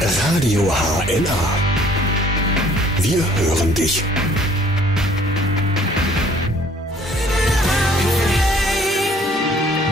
Radio HNA. Wir hören dich.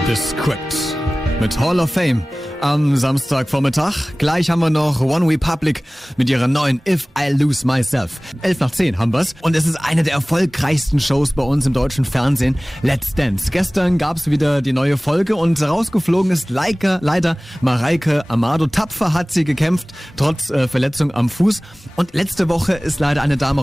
The Script mit Hall of Fame am Samstagvormittag. Gleich haben wir noch One Republic mit ihrer neuen If I Lose Myself. 11 nach 10 haben wir's. Und es ist eine der erfolgreichsten Shows bei uns im deutschen Fernsehen. Let's Dance. Gestern gab's wieder die neue Folge und rausgeflogen ist Leica, leider Mareike Amado. Tapfer hat sie gekämpft, trotz äh, Verletzung am Fuß. Und letzte Woche ist leider eine Dame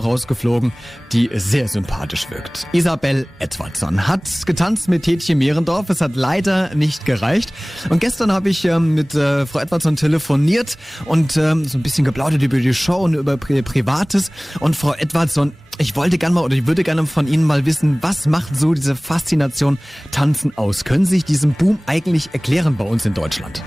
rausgeflogen, die sehr sympathisch wirkt. Isabel Edwardson hat getanzt mit Tätchen Mehrendorf. Es hat leider nicht gereicht. Und gestern habe ich ähm, mit äh, Frau Edwardson telefoniert und ähm, so ein bisschen geplaudert über die Show und über Pri Privates. Und Frau Edwardson, ich wollte gerne mal oder ich würde gerne von Ihnen mal wissen, was macht so diese Faszination Tanzen aus? Können Sie sich diesen Boom eigentlich erklären bei uns in Deutschland?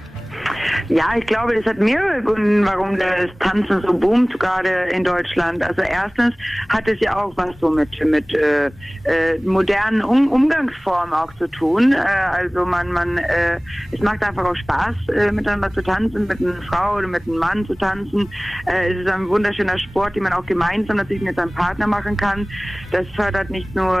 Ja, ich glaube, es hat mehrere Gründe, warum das Tanzen so boomt, gerade in Deutschland. Also erstens hat es ja auch was so mit, mit äh, äh, modernen um Umgangsformen auch zu tun. Äh, also man, man, äh, es macht einfach auch Spaß, äh, miteinander zu tanzen, mit einer Frau oder mit einem Mann zu tanzen. Es ist ein wunderschöner Sport, den man auch gemeinsam natürlich mit seinem Partner machen kann. Das fördert nicht nur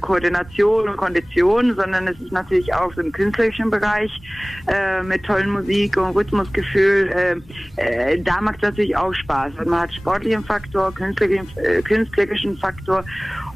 Koordination und Kondition, sondern es ist natürlich auch so im künstlerischen Bereich mit tollen Musik und Rhythmusgefühl, äh, äh, da macht es natürlich auch Spaß. Man hat sportlichen Faktor, künstlerischen, äh, künstlerischen Faktor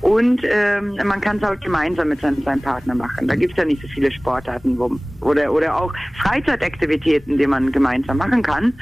und ähm, man kann es auch gemeinsam mit seinem, seinem Partner machen. Da gibt es ja nicht so viele Sportarten wo, oder, oder auch Freizeitaktivitäten, die man gemeinsam machen kann.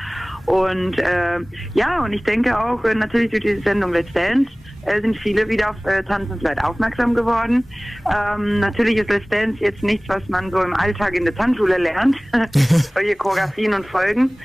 Und äh, ja, und ich denke auch äh, natürlich durch diese Sendung Let's Dance äh, sind viele wieder auf äh, Tanzen vielleicht aufmerksam geworden. Ähm, natürlich ist Let's Dance jetzt nichts, was man so im Alltag in der Tanzschule lernt, solche Choreografien und Folgen.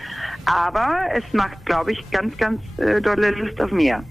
Aber es macht, glaube ich, ganz, ganz äh, dolle Lust auf mehr.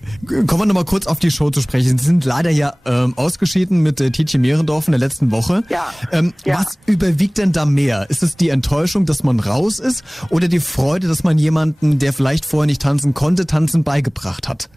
Kommen wir nochmal kurz auf die Show zu sprechen. Sie sind leider ja ähm, ausgeschieden mit äh, Tietje Mehrendorf in der letzten Woche. Ja. Ähm, ja. Was überwiegt denn da mehr? Ist es die Enttäuschung, dass man raus ist oder die Freude, dass man jemanden, der vielleicht vorher nicht tanzen konnte, tanzen beigebracht hat?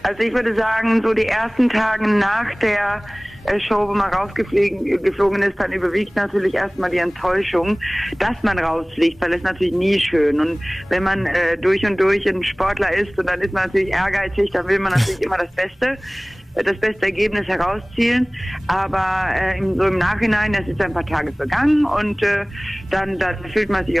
Also ich würde sagen, so die ersten Tage nach der äh, Show, wo man rausgeflogen ist, dann überwiegt natürlich erstmal die Enttäuschung, dass man rausfliegt, weil es natürlich nie schön. Und wenn man äh, durch und durch ein Sportler ist und dann ist man natürlich ehrgeizig, dann will man natürlich immer das Beste äh, das beste Ergebnis herauszielen. Aber äh, im, so im Nachhinein, es ist ein paar Tage vergangen und äh, dann, dann fühlt man sich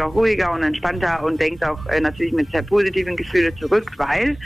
auch ruhiger und entspannter und denkt auch äh, natürlich mit sehr positiven Gefühlen zurück, weil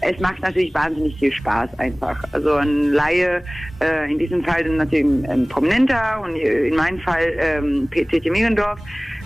es macht natürlich wahnsinnig viel Spaß einfach. Also ein Laie, äh, in diesem Fall natürlich ein, ein Prominenter und in meinem Fall ähm, PT Mierendorf,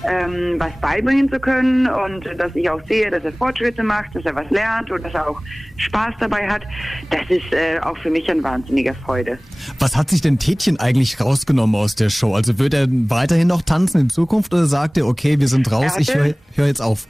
ähm, was beibringen zu können und dass ich auch sehe, dass er Fortschritte macht, dass er was lernt und dass er auch Spaß dabei hat, das ist äh, auch für mich ein wahnsinniger Freude. Was hat sich denn Tätchen eigentlich rausgenommen aus der Show? Also wird er weiterhin noch tanzen in Zukunft oder sagt er, okay, wir sind raus, ich höre hör jetzt auf?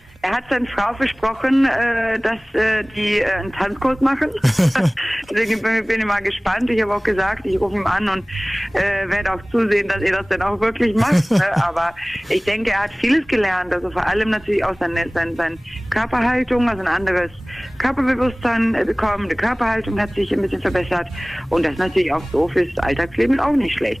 Er hat seiner Frau versprochen, äh, dass äh, die äh, einen Tanzkurs machen. Deswegen bin, bin, ich mal gespannt. Ich habe auch gesagt, ich rufe ihn an und werde auch zusehen, dass er das dann auch wirklich macht. ne? Aber ich denke, er hat vieles gelernt. Also vor allem natürlich auch seine, seine, seine Körperhaltung, also ein anderes Körperbewusstsein äh, bekommen. Die Körperhaltung hat sich ein bisschen verbessert. Und das ist natürlich auch so fürs Alltagsleben auch nicht schlecht.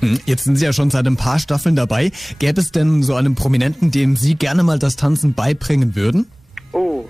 Hm, Jetzt sind Sie ja schon seit ein paar Staffeln dabei. Gäbe es denn so einen Prominenten, dem Sie gerne mal das Tanzen beibringen würden? Oh,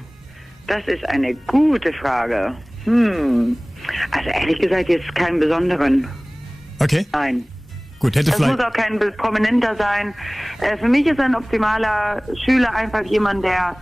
das ist eine gute Frage. Hm. Also ehrlich gesagt jetzt keinen besonderen. Okay. Nein. Gut, hätte Das vielleicht. muss auch kein Prominenter sein. Äh, für mich ist ein optimaler Schüler einfach jemand, der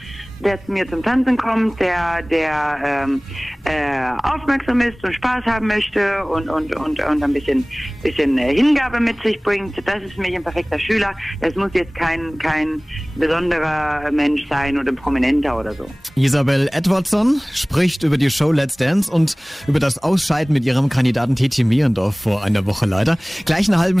der zu mir zum Tanzen kommt, der, der ähm, äh, aufmerksam ist und Spaß haben möchte und, und, und, und ein bisschen, bisschen äh, Hingabe mit sich bringt. Das ist für mich ein perfekter Schüler. Das muss jetzt kein, kein besonderer Mensch sein oder Prominenter oder so. Isabel Edwardson spricht über die Show Let's Dance und über das Ausscheiden mit ihrem Kandidaten Tetje Mehrendorf vor einer Woche leider. Gleich eine halben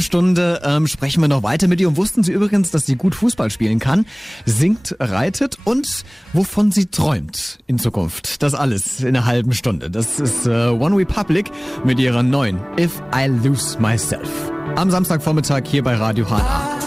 Stunde ähm, sprechen wir noch weiter mit ihr. Und wussten Sie übrigens, dass sie gut Fußball spielen kann, singt, reitet und wovon sie träumt in Zukunft. Das alles in einer halben Stunde. Das ist äh, One Republic mit ihrer neuen If I Lose Myself. Am Samstagvormittag hier bei Radio HNA.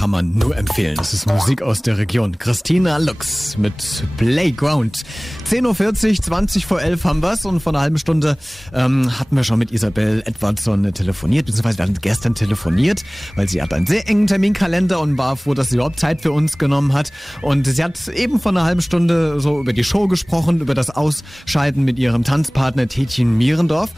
Kann man nur empfehlen. Das ist Musik aus der Region. Christina Lux mit Playground. 10.40 Uhr, 20 vor 11 haben wir's und vor einer halben Stunde ähm, hatten wir schon mit Isabel Edwardson telefoniert, beziehungsweise wir hatten gestern telefoniert, weil sie hat einen sehr engen Terminkalender und war froh, dass sie überhaupt Zeit für uns genommen hat. Und sie hat eben vor einer halben Stunde so über die Show gesprochen, über das Ausscheiden mit ihrem Tanzpartner Tietjen Mierendorf.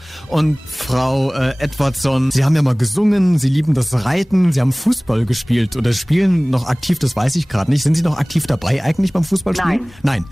Und Frau äh, Edwardson, Sie haben ja mal gesungen, Sie lieben das Reiten, Sie haben Fußball gespielt oder spielen noch aktiv, das weiß ich gerade nicht. Sind Sie noch aktiv dabei eigentlich beim Fußballspielen? Nein. Nein.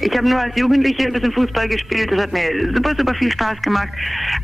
Ich habe nur als Jugendliche ein bisschen Fußball gespielt. Das hat mir super, super viel Spaß gemacht.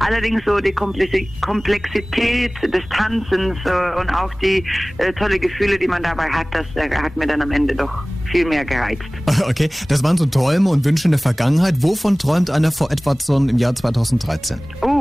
Allerdings so die Komplexität des Tanzens äh, und auch die äh, tolle Gefühle, die man dabei hat, das äh, hat mir dann am Ende doch viel mehr gereizt. Okay, das waren so Träume und Wünsche in der Vergangenheit. Wovon träumt einer vor Edwardson im Jahr 2013? Oh,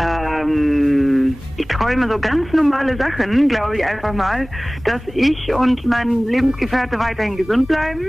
ähm, ich träume so ganz normale Sachen, glaube ich einfach mal, dass ich und mein Lebensgefährte weiterhin gesund bleiben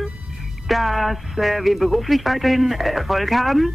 dass äh, wir beruflich weiterhin Erfolg haben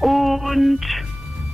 und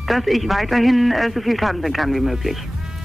dass ich weiterhin äh, so viel tanzen kann wie möglich.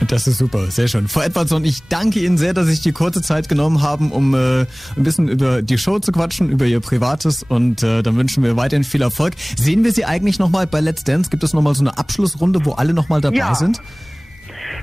Das ist super, sehr schön. Frau Edwardson, ich danke Ihnen sehr, dass Sie sich die kurze Zeit genommen haben, um äh, ein bisschen über die Show zu quatschen, über Ihr Privates und äh, dann wünschen wir weiterhin viel Erfolg. Sehen wir Sie eigentlich nochmal bei Let's Dance? Gibt es nochmal so eine Abschlussrunde, wo alle nochmal dabei ja. sind?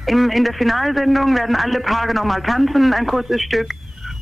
Im, in der Finalsendung werden alle Paare nochmal tanzen, ein kurzes Stück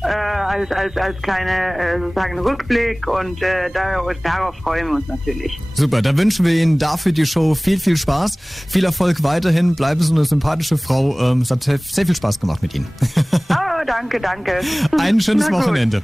äh, als, als, als kleine äh, sozusagen Rückblick und äh, darauf, darauf freuen wir uns natürlich. Super, dann wünschen wir Ihnen dafür die Show viel, viel Spaß, viel Erfolg weiterhin, bleiben Sie eine sympathische Frau. Ähm, es hat sehr, sehr viel Spaß gemacht mit Ihnen. danke, danke. Ein schönes Wochenende.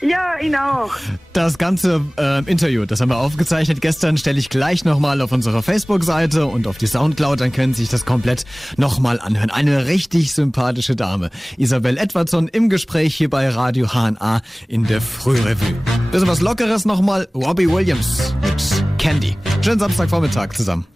Ja, Ihnen auch. Das ganze äh, Interview, das haben wir aufgezeichnet gestern, stelle ich gleich nochmal auf unserer Facebook-Seite und auf die Soundcloud, dann können Sie sich das komplett nochmal anhören. Eine richtig sympathische Dame. Isabel Edwardson im Gespräch hier bei Radio HNA in der Frührevue. Bisschen was Lockeres nochmal, Robbie Williams mit Candy. Schönen Samstagvormittag zusammen.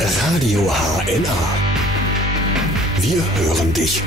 Radio HNA. Wir hören dich.